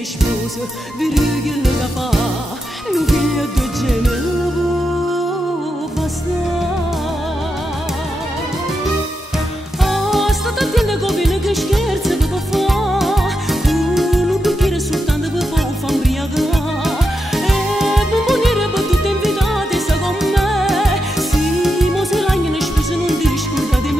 ești pus, virgulă ca fa, nu vie de genă.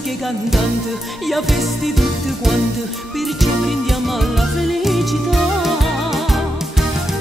che cantante, gli avesti tutte quante, perciò prendiamo la felicità.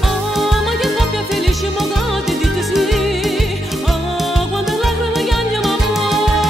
Ah, ma che coppia felice mogate dite sì, ah, la lacrime che andiamo a muovere.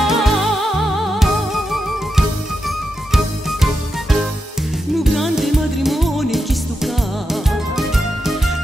Un grande matrimonio che sto qua,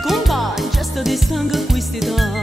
compagna sta di stanca quest'età.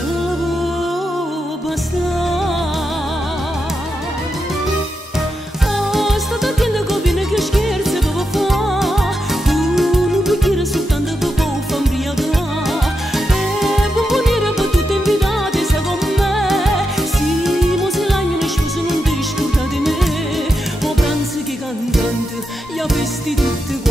cantant, i-a vestit tutte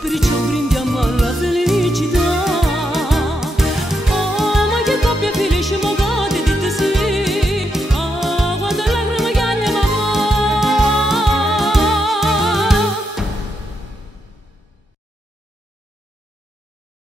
perciò brindiamo alla felicità.